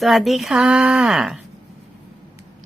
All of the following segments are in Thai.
สวัสดีค่ะ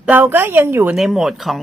เราก็ยังอยู่ในโหมดของ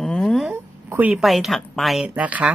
คุยไปถักไปนะคะ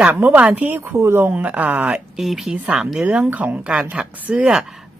จากเมื่อวานที่ครูลงอ่า EP 3ในเรื่องของการถักเสื้อ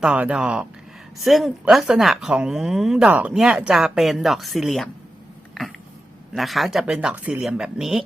ต่อดอก ซึ่งลักษณะของดอกเนี่ยจะเป็นดอกสี่เหลี่ยมะนะคะ จะเป็นดอกสี่เหลี่ยมแบบนี้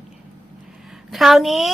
คราวนี้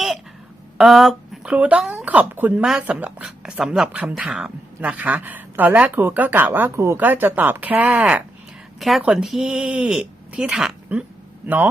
ครูต้องขอบคุณมากสำหรับสำหรับคำถามนะคะ ตอนแรกครูก็กะว่าครูก็จะตอบแค่ แค่คนที่ที่ถามเนาะ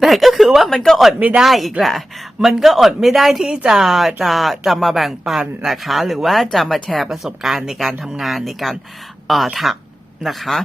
แต่ก็คือว่ามันก็อดไม่ได้อีกแหละ มันก็อดไม่ได้ที่จะจะจะมาแบ่งปันนะคะ หรือว่าจะมาแชร์ประสบการณ์ในการทำงานในการเอ่อถักนะคะ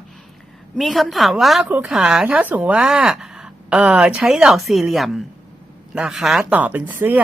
มีคำถามว่าครูขาถ้าสมมติว่า เอ่อใช้ดอกสี่เหลี่ยม นะคะ ต่อเป็นเสื้อ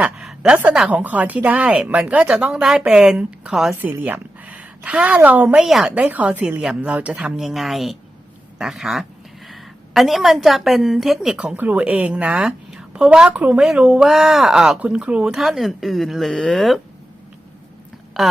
ลักษณะของคอที่ได้มันก็จะต้องได้เป็นคอสี่เหลี่ยม ถ้าเราไม่อยากได้คอสี่เหลี่ยมเราจะทำยังไงนะคะ อันนี้มันจะเป็นเทคนิคของครูเองนะ เพราะว่าครูไม่รู้ว่าคุณครูท่านอื่น ๆ หรืออ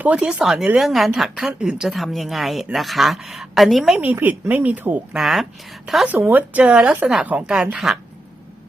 ผู้ที่สอนในเรื่องงานถักท่านอื่นจะทำยังไงนะคะ อันนี้ไม่มีผิดไม่มีถูกนะ ถ้าสมมติเจอลักษณะของการถัก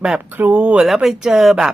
แบบครูแล้วไปเจอแบบ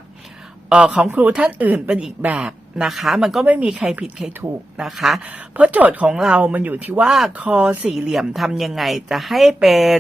ออของครูท่านอื่นเป็นอีกแบบนะคะ มันก็ไม่มีใครผิดใครถูกนะคะ เพราะโจทย์ของเรามันอยู่ที่ว่าคอสี่เหลี่ยมทำยังไงจะให้เป็น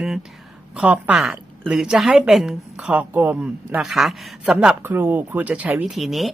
คอปาด หรือจะให้เป็นคอกลมนะคะสำหรับครูครูจะใช้วิธีนี้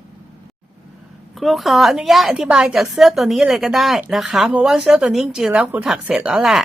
ครูขออนุญาตอธิบายจากเสื้อตัวนี้เลยก็ได้นะคะ เพราะว่าเสื้อตัวนี้จริงๆแล้วครูถักเสร็จแล้วแหละ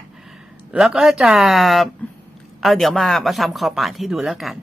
แล้วก็จะเอาเดี๋ยวมามาทำคอปาดให้ดูแล้วกัน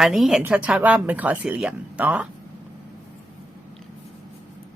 อันนี้เห็นชัดๆว่าเป็นคอสี่เหลี่ยมเนาะ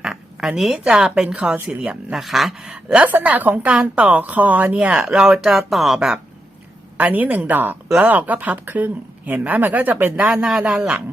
อะอันนี้จะเป็นคอสี่เหลี่ยมนะคะ ลักษณะของการต่อคอเนี่ย เราจะต่อแบบ อันนี้หนึ่งดอกแล้วเราก็พับครึ่ง เห็นไหมมันก็จะเป็นด้านหน้าด้านหลัง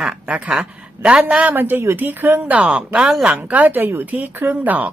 อะนะคะ ด้านหน้ามันจะอยู่ที่ครึ่งดอก ด้านหลังก็จะอยู่ที่ครึ่งดอก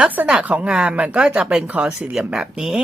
ลักษณะของงานมันก็จะเป็นคอสี่เหลี่ยมแบบนี้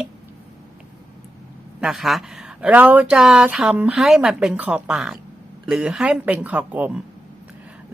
นะคะ เราจะทำให้มันเป็นคอปาด หรือให้มันเป็นคอกลม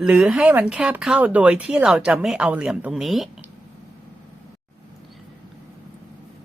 หรือให้มันแคบเข้าโดยที่เราจะไม่เอาเหลี่ยมตรงนี้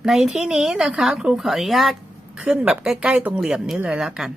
ในที่นี้นะคะ ครูขออนุญาตขึ้นแบบใกล้ ๆ ตรงเหลี่ยมนี้เลยแล้วกัน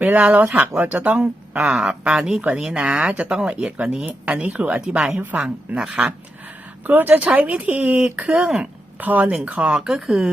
เวลาเราถักเราจะต้องอ่าปานี่กว่านี้นะ จะต้องละเอียดกว่านี้ อันนี้ครูอธิบายให้ฟังนะคะ ครูจะใช้วิธีครึ่ง พอหนึ่งคอก็คือ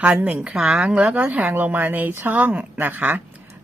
พันหนึ่งครั้งแล้วก็แทงลงมาในช่องนะคะ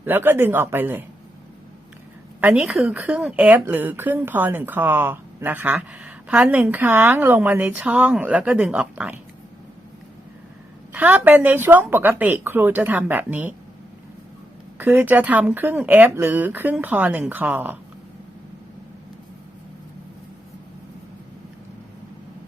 แล้วก็ดึงออกไปเลย อันนี้คือครึ่ง F หรือครึ่งพอหนึ่งคอนะคะพันหนึ่งครั้งลงมาในช่องแล้วก็ดึงออกไป ถ้าเป็นในช่วงปกติครูจะทำแบบนี้ คือจะทำครึ่ง F หรือครึ่งพอหนึ่งคอ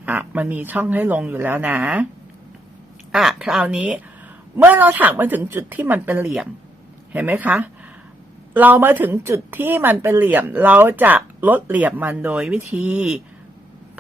อะ มันมีช่องให้ลงอยู่แล้วนะ อะ คราวนี้ เมื่อเราถักมาถึงจุดที่มันเป็นเหลี่ยม เห็นไหมคะ เรามาถึงจุดที่มันเป็นเหลี่ยม เราจะลดเหลี่ยมมันโดยวิธี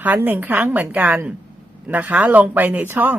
พันหนึ่งครั้งเหมือนกันนะคะ ลงไปในช่อง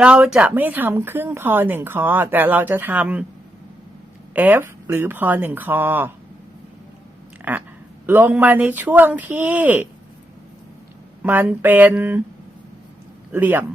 เราจะไม่ทำครึ่งพอหนึ่งคอ แต่เราจะทำ F หรือพอหนึ่งคออะลงมาในช่วงที่ มันเป็นเหลี่ยม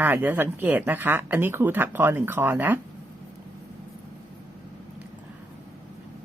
อ่า เดี๋ยวสังเกตนะคะ อันนี้ครูถักพอหนึ่งคอนะ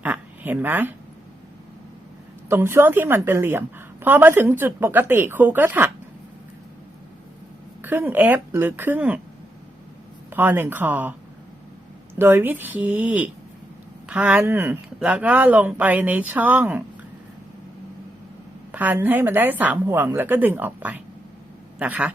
อะ เห็นไหมตรงช่วงที่มันเป็นเหลี่ยม พอมาถึงจุดปกติครูก็ถัก ครึ่ง F หรือครึ่งพอหนึ่งคอ โดยวิธีพัน แล้วก็ลงไปในช่อง พันให้มันได้สามห่วงแล้วก็ดึงออกไปนะคะ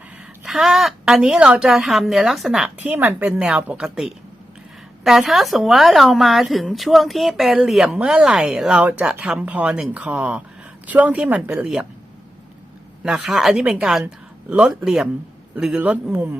ถ้าอันนี้เราจะทำในลักษณะที่มันเป็นแนวปกติ แต่ถ้าสมมติว่าเรามาถึงช่วงที่เป็นเหลี่ยมเมื่อไหร่ เราจะทำพอหนึ่งคอ ช่วงที่มันเป็นเหลี่ยมนะคะ อันนี้เป็นการลดเหลี่ยมหรือลดมุม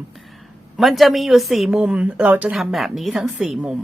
มันจะมีอยู่สี่มุม เราจะทำแบบนี้ทั้งสี่มุม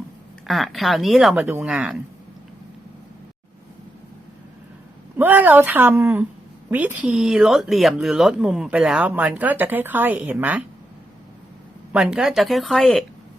อะ คราวนี้เรามาดูงาน เมื่อเราทำวิธีลดเหลี่ยมหรือลดมุมไปแล้ว มันก็จะค่อยๆ เห็นไหมมันก็จะค่อย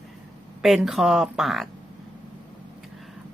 ๆ เป็นคอปาด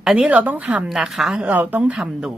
อันนี้เราต้องทำนะคะ เราต้องทำดู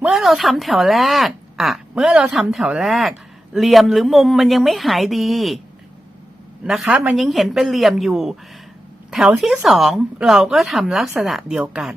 เมื่อเราทำแถวแรก อะ เมื่อเราทำแถวแรก เหลี่ยมหรือมุมมันยังไม่หายดีนะคะ มันยังเห็นเป็นเหลี่ยมอยู่ แถวที่สองเราก็ทำลักษณะเดียวกัน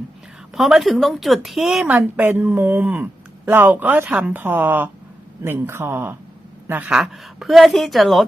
พอมาถึงตรงจุดที่มันเป็นมุม เราก็ทำพอหนึ่งคอนะคะ เพื่อที่จะลด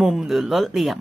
มุมหรือลดเหลี่ยม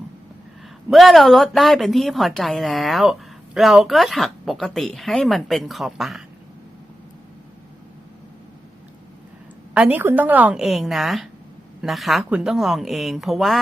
เมื่อเราลดได้เป็นที่พอใจแล้ว เราก็ถักปกติให้มันเป็นคอปาด อันนี้คุณต้องลองเองนะนะคะ คุณต้องลองเอง เพราะว่า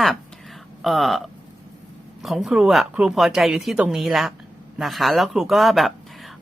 เออ ของครูอะ ครูพอใจอยู่ที่ตรงนี้แล้วนะคะ แล้วครูก็แบบ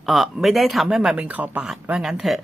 เออไม่ได้ทำให้มันเป็นคอปาดว่างั้นเถอะ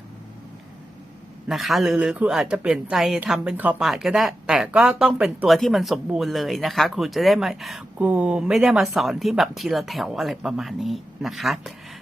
นะคะ หรือหรือครูอาจจะเปลี่ยนใจทำเป็นคอปาดก็ได้ แต่ก็ต้องเป็นตัวที่มันสมบูรณ์เลยนะคะ ครูจะได้มาครูไม่ได้มาสอนที่แบบทีละแถวอะไรประมาณนี้นะคะ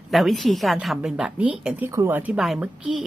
แต่วิธีการทำเป็นแบบนี้อย่างที่ครูอธิบายเมื่อกี้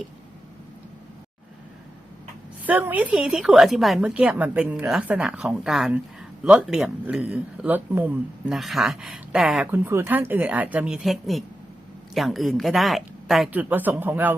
ซึ่งวิธีที่ครูอธิบายเมื่อกี้มันเป็นลักษณะของการ ลดเหลี่ยมหรือลดมุมนะคะ แต่คุณครูท่านอื่นอาจจะมีเทคนิคอย่างอื่นก็ได้ แต่จุดประสงค์ของเรา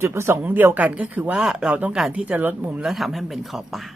จุดประสงค์เดียวกันก็คือว่าเราต้องการที่จะลดมุมแล้วทำให้มันเป็นขอบปาก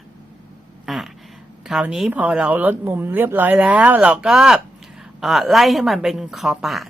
อ่าคราวนี้พอเราลดมุมเรียบร้อยแล้ว เราก็ไล่ให้มันเป็นคอปาด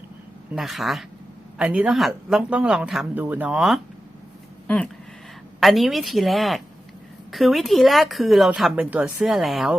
นะคะ อันนี้ต้องหัดต้องต้องลองทำดูเนาะอืมอันนี้วิธีแรก คือวิธีแรกคือเราทำเป็นตัวเสื้อแล้ว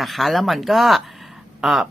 นะคะ แล้วมันก็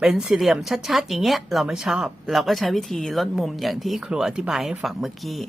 เป็นสี่เหลี่ยมชัดๆ อย่างเงี้ยเราไม่ชอบ เราก็ใช้วิธีลดมุมอย่างที่ครูอธิบายให้ฟังเมื่อกี้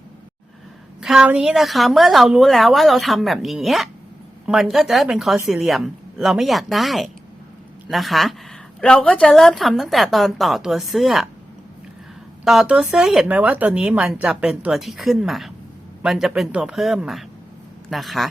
คราวนี้นะคะ เมื่อเรารู้แล้วว่าเราทำแบบอย่างเงี้ย มันก็จะได้เป็นคอสี่เหลี่ยม เราไม่อยากได้นะคะ เราก็จะเริ่มทำตั้งแต่ตอนต่อตัวเสื้อ ต่อตัวเสื้อเห็นไหมว่าตัวนี้มันจะเป็นตัวที่ขึ้นมา มันจะเป็นตัวเพิ่มมา นะคะ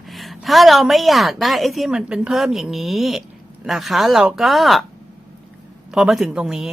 ถ้าเราไม่อยากได้ไอ้ที่มันเป็นเพิ่มอย่างนี้นะคะ เราก็ พอมาถึงตรงนี้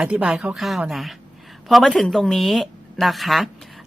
อธิบายคร่าวๆนะ พอมาถึงตรงนี้นะคะ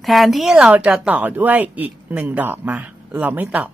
แทนที่เราจะต่อด้วยอีกหนึ่งดอกมา เราไม่ต่อ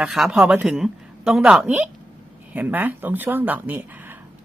นะคะ พอมาถึงตรงดอกนี้ เห็นไหมตรงช่วงดอกนี้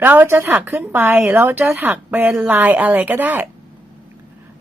เราจะถักขึ้นไป เราจะถักเป็นลายอะไรก็ได้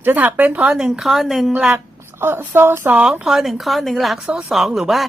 จะถักเป็นพอหนึ่งข้อหนึ่งหลัก โซ่สองพอหนึ่งข้อหนึ่งหลักโซ่สองหรือว่า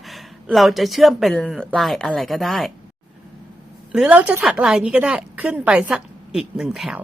เราจะเชื่อมเป็นลายอะไรก็ได้ หรือเราจะถักลายนี้ก็ได้ขึ้นไปสักอีกหนึ่งแถว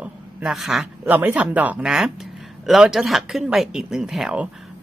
นะคะ เราไม่ทำดอกนะ เราจะถักขึ้นไปอีกหนึ่งแถว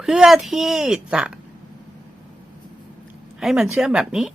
เพื่อที่จะ ให้มันเชื่อมแบบนี้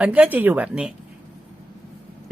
มันก็จะอยู่แบบนี้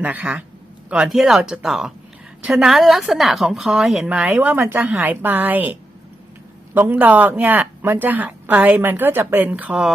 นะคะ ก่อนที่เราจะต่อ ฉะนั้นลักษณะของคอเห็นไหมว่ามันจะหายไป ตรงดอกเนี่ย มันจะหายไปมันก็จะเป็นคอ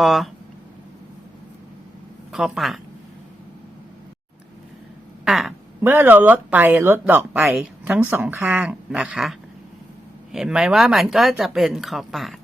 คอปากอะ เมื่อเราลดไปลดดอกไปทั้งสองข้างนะคะ เห็นไหมว่ามันก็จะเป็นคอปาด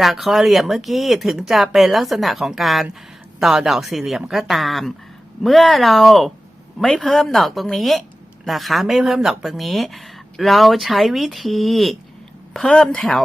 จากคอเหลี่ยมเมื่อกี้ถึงจะเป็นลักษณะของการต่อดอกสี่เหลี่ยมก็ตาม เมื่อเรา ไม่เพิ่มดอกตรงนี้นะคะ ไม่เพิ่มดอกตรงนี้ เราใช้วิธีเพิ่มแถว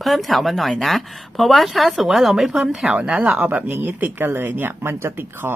เพิ่มแถวมาหน่อยนะ เพราะว่าถ้าสมมติว่าเราไม่เพิ่มแถวนะ เราเอาแบบอย่างนี้ติดกันเลยเนี่ย มันจะติดคอ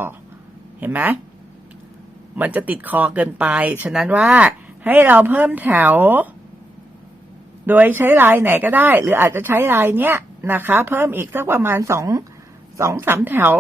เห็นไหมมันจะติดคอเกินไป ฉะนั้นว่าให้เราเพิ่มแถว โดยใช้ลายไหนก็ได้ หรืออาจจะใช้ลายเนี้ยนะคะ เพิ่มอีกสักประมาณสองสองสามแถว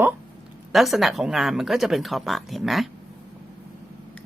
ลักษณะของงานมันก็จะเป็นคอปาดเห็นไหม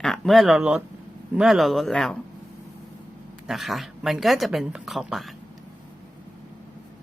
อะเมื่อเราลดเมื่อเราลดแล้วนะคะ มันก็จะเป็นคอปาด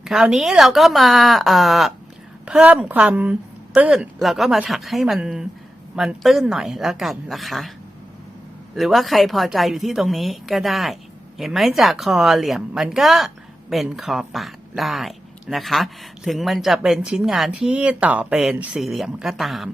คราวนี้เราก็มาเพิ่มความตื้น เราก็มาถักให้มันมันตื้นหน่อยแล้วกันนะคะ หรือว่าใครพอใจอยู่ที่ตรงนี้ก็ได้ เห็นไหมจากคอเหลี่ยมมันก็เป็นคอปาดได้นะคะ ถึงมันจะเป็นชิ้นงานที่ต่อเป็นสี่เหลี่ยมก็ตาม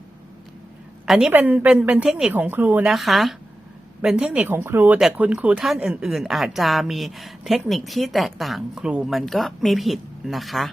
อันนี้เป็นเป็นเป็นเทคนิคของครูนะคะ เป็นเทคนิคของครู แต่คุณครูท่านอื่น ๆ อาจจะมีเทคนิคที่แตกต่างครูมันก็มีผิดนะคะ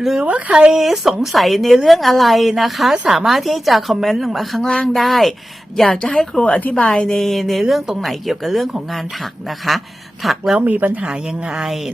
หรือว่าใครสงสัยในเรื่องอะไรนะคะ สามารถที่จะคอมเมนต์ลงมาข้างล่างได้ อยากจะให้ครูอธิบายในในเรื่องตรงไหนเกี่ยวกับเรื่องของงานถักนะคะ ถักแล้วมีปัญหายังไง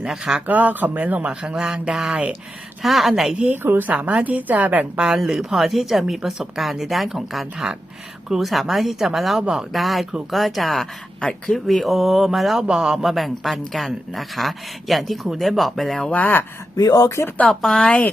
นะคะ ก็คอมเมนต์ลงมาข้างล่างได้ ถ้าอันไหนที่ครูสามารถที่จะแบ่งปัน หรือพอที่จะมีประสบการณ์ในด้านของการถัก ครูสามารถที่จะมาเล่าบอกได้ ครูก็จะอัดคลิปวิดีโอมาเล่าบอกมาแบ่งปันกันนะคะ อย่างที่ครูได้บอกไปแล้วว่าวิดีโอคลิปต่อไป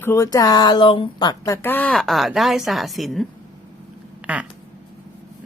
ครูจะลงปักตะกร้าได้สหสินอะ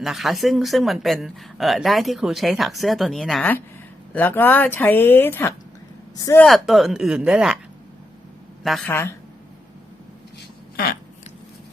นะคะซึ่งซึ่งมันเป็นได้ที่ครูใช้ถักเสื้อตัวนี้นะ แล้วก็ใช้ถักเสื้อตัวอื่นๆด้วยแหละ นะคะอะ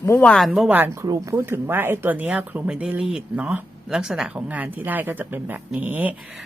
เมื่อวานเมื่อวานครูพูดถึงว่าไอ้ตัวนี้ครูไม่ได้รีดเนาะลักษณะของงานที่ได้ก็จะเป็นแบบนี้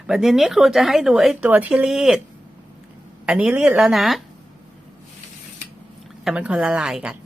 ประเด็นนี้ครูจะให้ดูไอ้ตัวที่รีด อันนี้รีดแล้วนะ แต่มันคนละลายกัน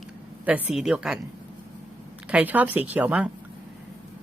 แต่สีเดียวกัน ใครชอบสีเขียวมั่ง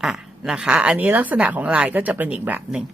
อะนะคะ อันนี้ลักษณะของลายก็จะเป็นอีกแบบหนึ่ง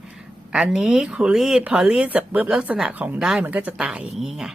อันนี้ครูรีดพอรีดเสร็จปุ๊บลักษณะของได้มันก็จะตายอย่างนี้ไง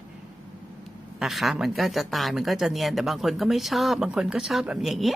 นะคะ มันก็จะตายมันก็จะเนียนแต่บางคนก็ไม่ชอบ บางคนก็ชอบแบบอย่างนี้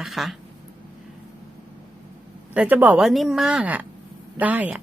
นะคะ แต่จะบอกว่านิ่มมากอะ่ะ ได้อะ่ะ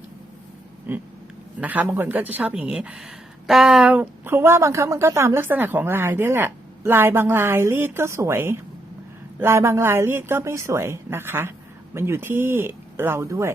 นะคะ บางคนก็จะชอบอย่างนี้ แต่ครูว่าบางครั้งมันก็ตามลักษณะของลายด้วยแหละ ลายบางลายรีดก็สวย ลายบางลายรีดก็ไม่สวยนะคะ มันอยู่ที่เราด้วย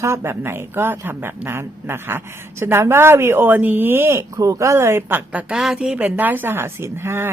ชอบแบบไหนก็ทำแบบนั้นนะคะ ฉะนั้นว่าวีโอนี้ครูก็เลยปักตะกร้าที่เป็นได้สหสินให้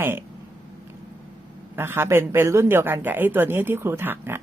นะคะ เป็นเป็นรุ่นเดียวกันกับไอ้ตัวนี้ที่ครูถักน่ะ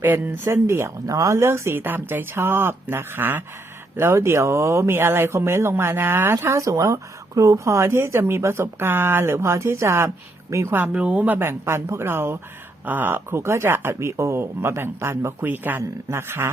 เป็นเส้นเดี่ยวเนาะเลือกสีตามใจชอบนะคะ แล้วเดี๋ยวมีอะไรคอมเมนต์ลงมานะ ถ้าสมมติว่าครูพอที่จะมีประสบการณ์ หรือพอที่จะมีความรู้มาแบ่งปันพวกเราครูก็จะอัดวีโอมาแบ่งปันมาคุยกันนะคะ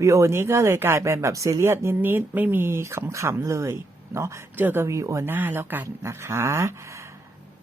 วีโอนี้ก็เลยกลายเป็นแบบซีเรียสนิดๆ ไม่มีขำๆเลยเนาะเจอกับวีโอหน้าแล้วกันนะคะ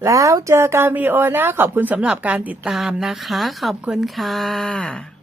แล้วเจอกันวีโอหน้าขอบคุณสำหรับการติดตามนะคะ ขอบคุณค่ะ